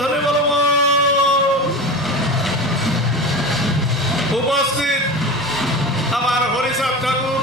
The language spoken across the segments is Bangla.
ধরে বলব উপস্থিত আমার হরিচাঁদ ঠাকুর,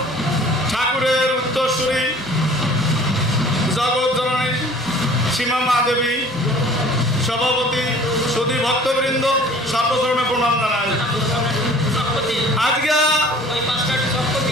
ঠাকুরের উত্তরসূরি, জগৎ জননী, সীমা মা দেবী সভাপতি সুদী ভক্তবৃন্দ সর্বচরণে প্রণাম জানাই। আজকে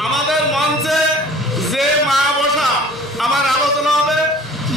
আমাদের মঞ্চে যে মা বসা, আমার আলোচনা হবে,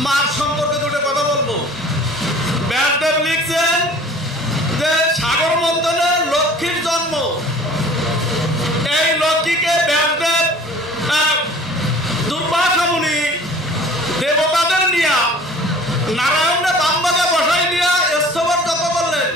মার সম্পর্কে দুটো কথা বলব। ব্যাসদেব লিখছেন যে সাগর মন্থনে লক্ষ্মীর জন্ম। এই লক্ষ্মীকে ব্যাসদেব আহ, দুর্বাসা মুনি দেবতাদের নিয়া নারায়ণে বাম্বাকে বসাই দিয়া স্থবর জপ করলেন।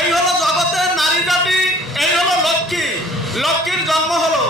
এই হলো জগতের নারী জাতি এই হলো লক্ষ্মী। লক্ষ্মীর জন্ম হলো।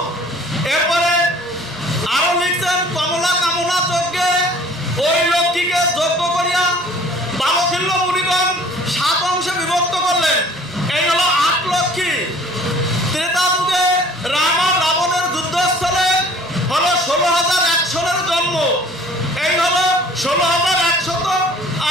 এই হলো ষোলো হাজার একশত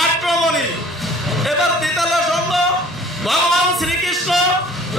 আক্রমণী এবার দ্বিতীয় সঙ্গ ভগবান শ্রীকৃষ্ণ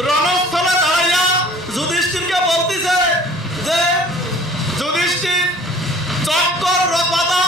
রণস্থলে দাঁড়াইয়া যুধিষ্ঠিরকে বলতেছে যে, যুধিষ্ঠির চক্কর রকবাদা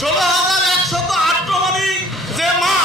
ষোলো হাজার একশত আক্রমণী যে মা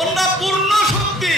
অন্য পূর্ণ শক্তি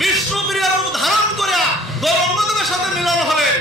বিশ্বপ্রিয়ার রূপ ধারণ করিয়া গৌরঙ্গদেবের সাথে মিলন হলেন।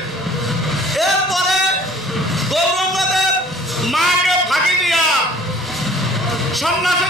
এরপরে গৌরঙ্গদেব মাকে ফাঁকি দিয়া সন্ন্যাসে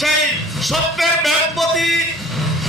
সেই সত্যের বেদবতী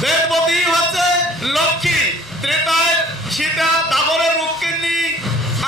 বেদবতী হচ্ছে লক্ষ্মী। ত্রেতায় সীতা দাবরের রুক্মিণী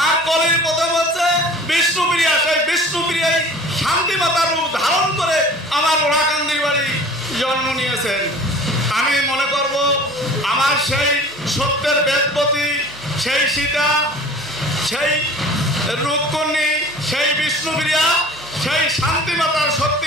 আর কলির প্রথম হচ্ছে বিষ্ণুপ্রিয়া। সেই বিষ্ণুপ্রিয়াই শান্তি মাতার রূপ ধারণ করে আমার ওড়াকান্দির বাড়ি জন্ম নিয়েছেন। আমি মনে করব আমার সেই সত্যের বেদপতি, সেই সীতা, সেই রূপকন্যী সেই বিষ্ণুপ্রিয়া, সেই শান্তিমাতার শক্তি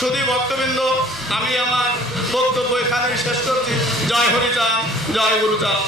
শুধু ভক্তবৃন্দ আমি আমার বক্তব্য এখানেই শেষ করছি। জয় হরিচাম জয় গুরুচাঁদ